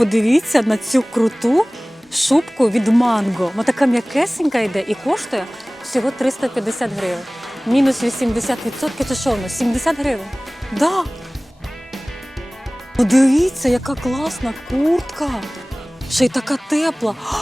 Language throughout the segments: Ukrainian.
подивіться на цю круту шубку від манго. Вона така м'якесенька йде і коштує всього 350 гривень. Мінус 80% це що воно? 70 гривень. Да. Подивіться, яка класна куртка. Ще й така тепла. А,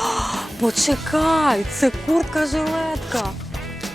Почекай, це куртка жилетка.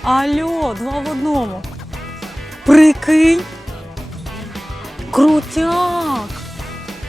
Алло, два в одному. Прикинь. Крутяк.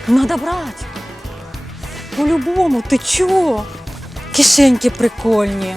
Надо брати. По-любому, ти чого? Кишеньки прикольні.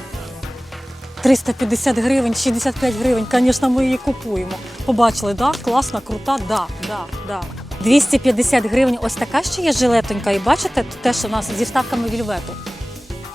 350 гривень, 65 гривень. Звісно, ми її купуємо. Побачили, да? Класна, крута, да, да, да. 250 гривень. Ось така ще є жилетонька. І бачите, тут теж у нас зі вставками вільвету.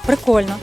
Прикольно.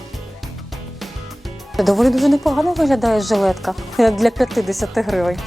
Доволі дуже непогано виглядає жилетка, для 50 гривень.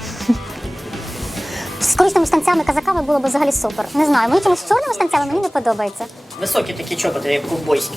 З коричневими штанцями, казаками було б взагалі супер. Не знаю, мені чомусь з чорними штанцями мені не подобається. Високі такі чоботи, як ковбойські.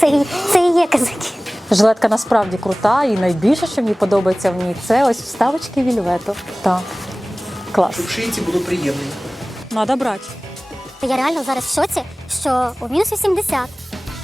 Це і, це і є казаки. Жилетка насправді крута, і найбільше, що мені подобається в ній, це ось вставочки вільвету. Так. Клас. Щоб шийці було приємно. Надо брати. Я реально зараз в шоці, що у мінус 80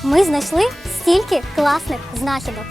ми знайшли стільки класних знахідок.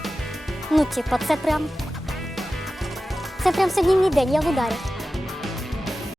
Ну, типа, це прям. Це прям сьогодні мій день, я в ударі.